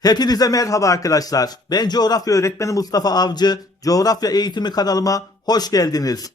Hepinize merhaba arkadaşlar. Ben coğrafya öğretmeni Mustafa Avcı. Coğrafya eğitimi kanalıma hoş geldiniz.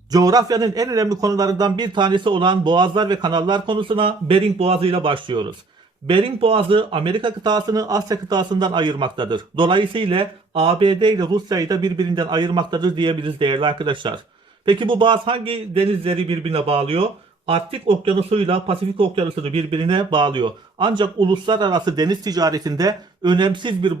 Coğrafyanın en önemli konularından bir tanesi olan boğazlar ve kanallar konusuna Bering Boğazı ile başlıyoruz. Bering Boğazı Amerika kıtasını Asya kıtasından ayırmaktadır. Dolayısıyla ABD ile Rusya'yı da birbirinden ayırmaktadır diyebiliriz değerli arkadaşlar. Peki bu boğaz hangi denizleri birbirine bağlıyor? Arktik Okyanusu'yla Pasifik Okyanusu'nu birbirine bağlıyor. Ancak uluslararası deniz ticaretinde önemsiz bir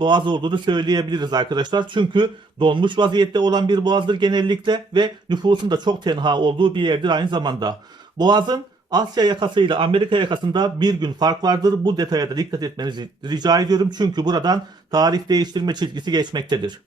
boğaz olduğunu söyleyebiliriz arkadaşlar. Çünkü donmuş vaziyette olan bir boğazdır genellikle ve nüfusun da çok tenha olduğu bir yerdir aynı zamanda. Boğazın Asya yakasıyla Amerika yakasında bir gün fark vardır. Bu detaya da dikkat etmenizi rica ediyorum. Çünkü buradan tarih değiştirme çizgisi geçmektedir.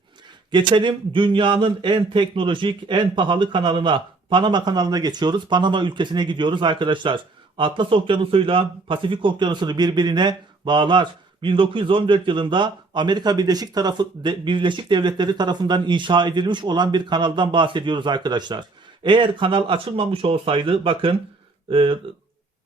Geçelim dünyanın en teknolojik, en pahalı kanalına, Panama kanalına geçiyoruz. Panama ülkesine gidiyoruz arkadaşlar. Atlas Okyanusu'yla Pasifik Okyanusu'nu birbirine bağlar. 1914 yılında Amerika Birleşik tarafı Birleşik Devletleri tarafından inşa edilmiş olan bir kanaldan bahsediyoruz arkadaşlar. Eğer kanal açılmamış olsaydı bakın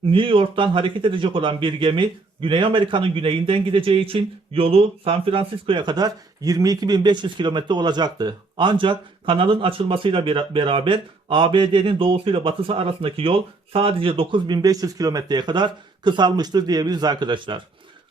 New York'tan hareket edecek olan bir gemi Güney Amerika'nın güneyinden gideceği için yolu San Francisco'ya kadar 22.500 kilometre olacaktı. Ancak kanalın açılmasıyla beraber ABD'nin doğusuyla batısı arasındaki yol sadece 9.500 kilometreye kadar kısalmıştır diyebiliriz arkadaşlar.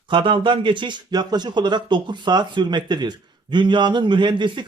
Kanaldan geçiş yaklaşık olarak 9 saat sürmektedir. Dünyanın mühendislik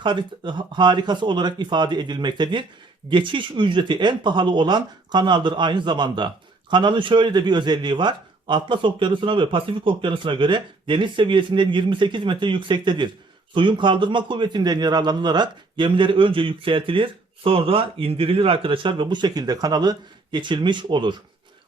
harikası olarak ifade edilmektedir. Geçiş ücreti en pahalı olan kanaldır aynı zamanda. Kanalın şöyle de bir özelliği var. Atlas Okyanusu'na ve Pasifik Okyanusu'na göre deniz seviyesinden 28 metre yüksektedir. Suyun kaldırma kuvvetinden yararlanılarak gemileri önce yükseltilir, sonra indirilir arkadaşlar ve bu şekilde kanalı geçilmiş olur.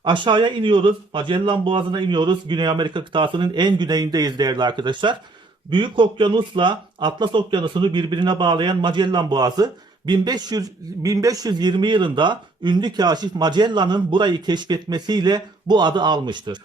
Aşağıya iniyoruz. Magellan Boğazı'na iniyoruz. Güney Amerika kıtasının en güneyindeyiz değerli arkadaşlar. Büyük Okyanus'la Atlas Okyanusu'nu birbirine bağlayan Magellan Boğazı 1500, 1520 yılında ünlü kaşif Magellan'ın burayı keşfetmesiyle bu adı almıştır.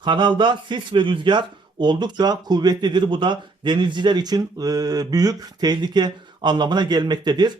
Kanalda sis ve rüzgar oldukça kuvvetlidir. Bu da denizciler için e, büyük tehlike anlamına gelmektedir.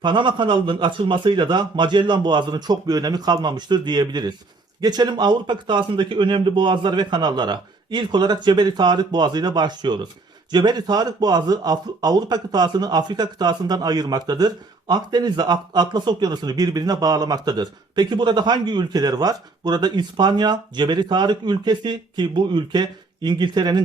Panama kanalının açılmasıyla da Magellan Boğazı'nın çok bir önemi kalmamıştır diyebiliriz. Geçelim Avrupa kıtasındaki önemli boğazlar ve kanallara. İlk olarak Cebeli Tarık Boğazı ile başlıyoruz. Cebeli Tarık Boğazı Af- Avrupa kıtasını Afrika kıtasından ayırmaktadır. Akdeniz ile Atlas Okyanusu'nu birbirine bağlamaktadır. Peki burada hangi ülkeler var? Burada İspanya, Cebeli Tarık ülkesi ki bu ülke İngiltere'nin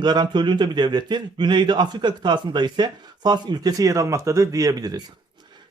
garantörlüğünde bir devlettir. Güneyde Afrika kıtasında ise Fas ülkesi yer almaktadır diyebiliriz.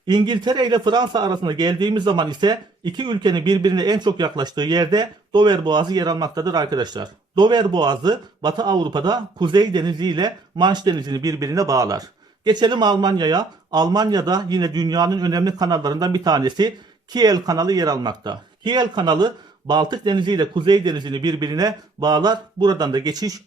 İngiltere ile Fransa arasında geldiğimiz zaman ise iki ülkenin birbirine en çok yaklaştığı yerde Dover Boğazı yer almaktadır arkadaşlar. Dover Boğazı Batı Avrupa'da Kuzey Denizi ile Manş Denizi'ni birbirine bağlar. Geçelim Almanya'ya. Almanya'da yine dünyanın önemli kanallarından bir tanesi Kiel kanalı yer almakta. Kiel kanalı Baltık Denizi ile Kuzey Denizi'ni birbirine bağlar. Buradan da geçiş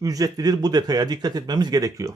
ücretlidir. Bu detaya dikkat etmemiz gerekiyor.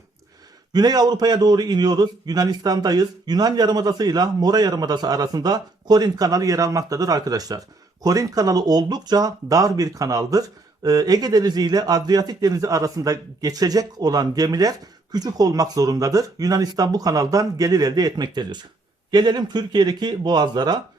Güney Avrupa'ya doğru iniyoruz. Yunanistan'dayız. Yunan Yarımadası ile Mora Yarımadası arasında Korint kanalı yer almaktadır arkadaşlar. Korint kanalı oldukça dar bir kanaldır. Ee, Ege Denizi ile Adriyatik Denizi arasında geçecek olan gemiler küçük olmak zorundadır. Yunanistan bu kanaldan gelir elde etmektedir. Gelelim Türkiye'deki boğazlara.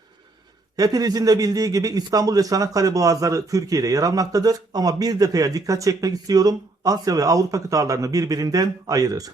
Hepinizin de bildiği gibi İstanbul ve Çanakkale boğazları Türkiye'de yer almaktadır. Ama bir detaya dikkat çekmek istiyorum. Asya ve Avrupa kıtalarını birbirinden ayırır.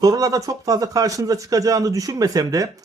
Sorularda çok fazla karşınıza çıkacağını düşünmesem de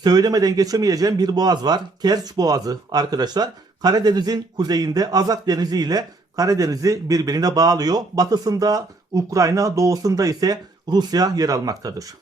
söylemeden geçemeyeceğim bir boğaz var. Kerç Boğazı arkadaşlar. Karadeniz'in kuzeyinde Azak Denizi ile Karadeniz'i birbirine bağlıyor. Batısında Ukrayna, doğusunda ise Rusya yer almaktadır.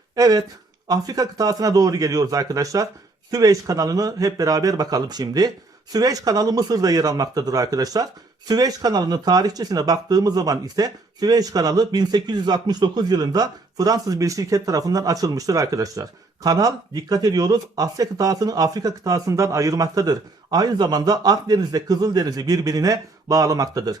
Evet, Afrika kıtasına doğru geliyoruz arkadaşlar. Süveyş kanalını hep beraber bakalım şimdi. Süveyş kanalı Mısır'da yer almaktadır arkadaşlar. Süveyş kanalının tarihçesine baktığımız zaman ise Süveyş kanalı 1869 yılında Fransız bir şirket tarafından açılmıştır arkadaşlar. Kanal dikkat ediyoruz Asya kıtasını Afrika kıtasından ayırmaktadır. Aynı zamanda Akdeniz ile Kızıldeniz'i birbirine bağlamaktadır.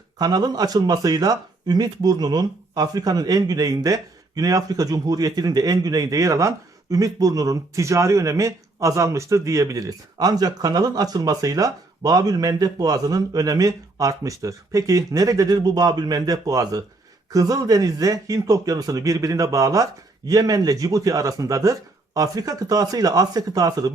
Kanalın açılmasıyla Ümit Burnu'nun Afrika'nın en güneyinde Güney Afrika Cumhuriyeti'nin de en güneyinde yer alan Ümit Burnu'nun ticari önemi azalmıştır diyebiliriz. Ancak kanalın açılmasıyla Babül Mendeb Boğazı'nın önemi artmıştır. Peki nerededir bu Babül Mendeb Boğazı? Kızıldeniz'le Hint Okyanusu'nu birbirine bağlar. Yemen'le Cibuti arasındadır. Afrika kıtası ile Asya kıtasını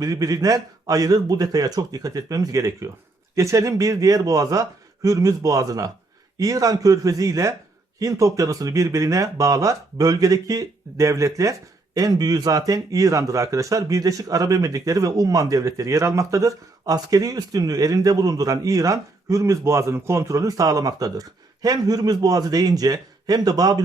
birbirinden ayırır. Bu detaya çok dikkat etmemiz gerekiyor. Geçelim bir diğer boğaza, Hürmüz Boğazı'na. İran körfezi ile Hint okyanusunu birbirine bağlar. Bölgedeki devletler en büyüğü zaten İran'dır arkadaşlar. Birleşik Arap Emirlikleri ve Umman devletleri yer almaktadır. Askeri üstünlüğü elinde bulunduran İran, Hürmüz Boğazı'nın kontrolünü sağlamaktadır. Hem Hürmüz Boğazı deyince hem de Babil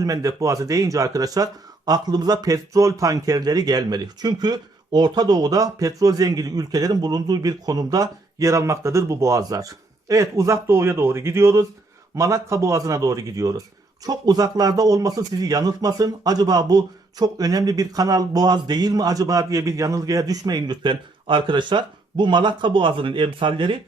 Mendeb Boğazı deyince arkadaşlar aklımıza petrol tankerleri gelmeli. Çünkü Orta Doğu'da petrol zengini ülkelerin bulunduğu bir konumda yer almaktadır bu boğazlar. Evet uzak doğuya doğru gidiyoruz. Malakka Boğazı'na doğru gidiyoruz. Çok uzaklarda olması sizi yanıltmasın. Acaba bu çok önemli bir kanal boğaz değil mi acaba diye bir yanılgıya düşmeyin lütfen arkadaşlar. Bu Malakka Boğazı'nın emsalleri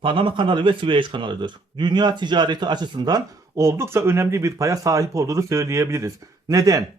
Panama Kanalı ve Süveyş Kanalı'dır. Dünya ticareti açısından oldukça önemli bir paya sahip olduğunu söyleyebiliriz. Neden?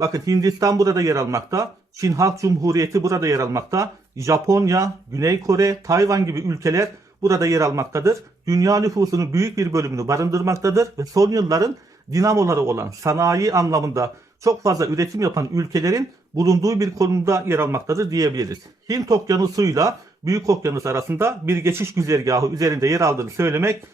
Bakın Hindistan burada yer almakta. Çin Halk Cumhuriyeti burada yer almakta. Japonya, Güney Kore, Tayvan gibi ülkeler burada yer almaktadır. Dünya nüfusunun büyük bir bölümünü barındırmaktadır ve son yılların dinamoları olan sanayi anlamında çok fazla üretim yapan ülkelerin bulunduğu bir konumda yer almaktadır diyebiliriz. Hint Okyanusu'yla Büyük Okyanus arasında bir geçiş güzergahı üzerinde yer aldığını söylemek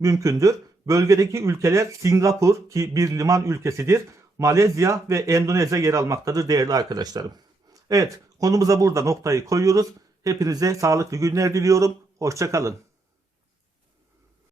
mümkündür. Bölgedeki ülkeler Singapur ki bir liman ülkesidir. Malezya ve Endonezya yer almaktadır değerli arkadaşlarım. Evet konumuza burada noktayı koyuyoruz. Hepinize sağlıklı günler diliyorum. Hoşçakalın.